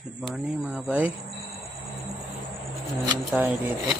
Good morning mga bay. Naman tayo dito.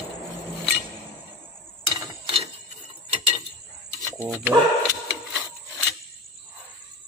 Cover.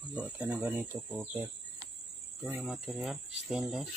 Magawa ng ganito cover. Ito yung material. Stainless.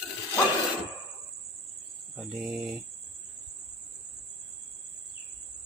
Bali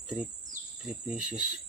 3 3 pieces.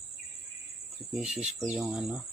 3 pieces po yung ano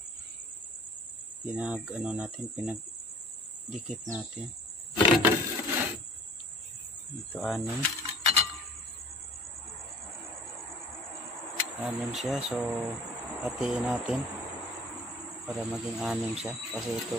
pinag ano natin pinag dikit natin ito anim. Anim siya so hatiin natin para maging anim siya. Kasi ito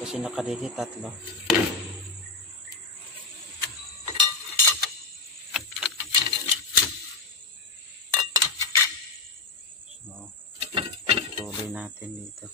kasi nakadikit tatlo. So tuloy natin dito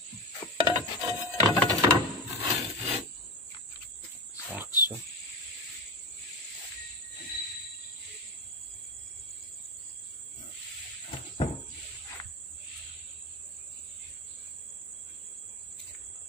sakso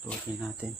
tuloy natin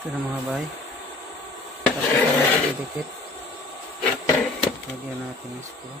ito mga bay. Tapos na natin idikit. Lagyan natin ng screw.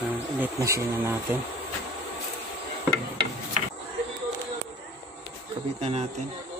Uh, ulit machine na natin. Kapitan natin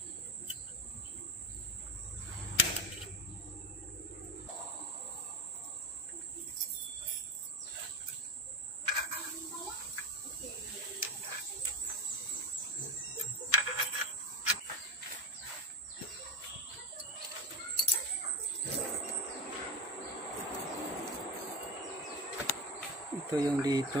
ito yung dito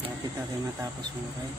Lapit natin matapos mga kayo.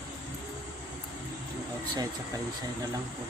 Yung outside sa inside na lang po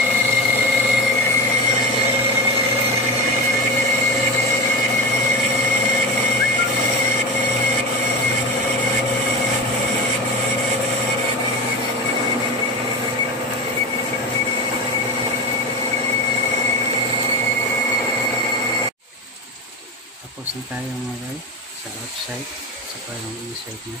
tayo mga guys sa outside sa yung inside na.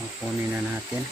Kukunin na natin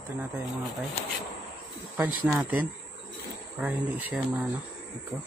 Dito na tayo mga bay. Punch natin para hindi siya maano. Ito.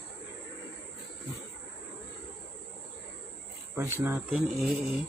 Punch natin AA.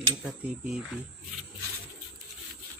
Ito TBB.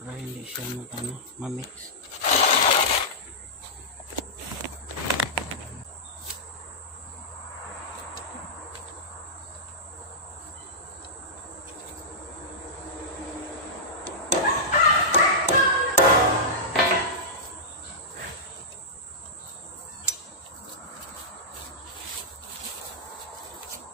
Para hindi siya mag ano, mamix.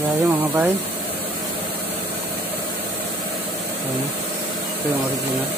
Tayo mga bay. Ayan. Ito yung original.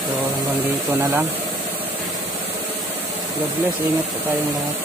So hanggang dito na lang. God bless. Ingat po tayong lahat.